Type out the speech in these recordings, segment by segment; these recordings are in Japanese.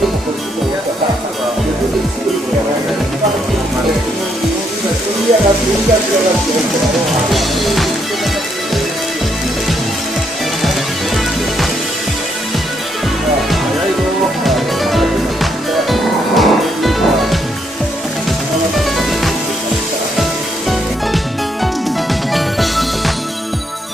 Gracias.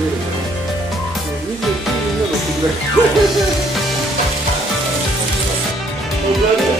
増えるかな、ね、29になるってぐらいこれぐらいだよ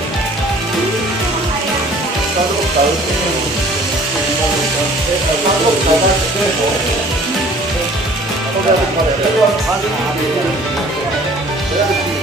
サド買うってサド買わなくてもこれはまだ。30分でいけるんですよ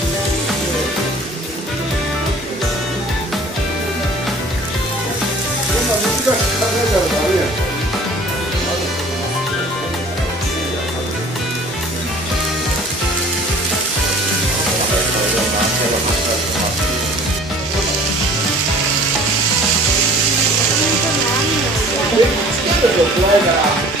is a blowback.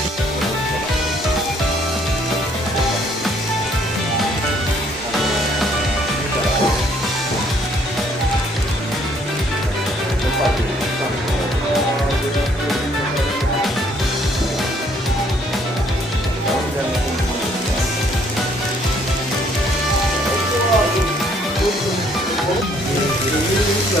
la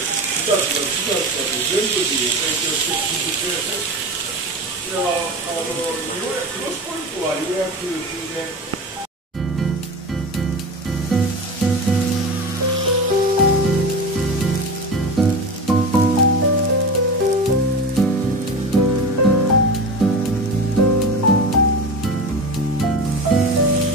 2月から4月から全部に提供して聞いてれ、あの、ようやクロスポイントはようやく充電。